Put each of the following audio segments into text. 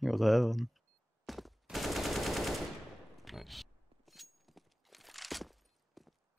He was heaven. Nice.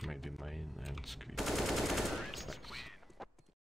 Maybe main and squeeze.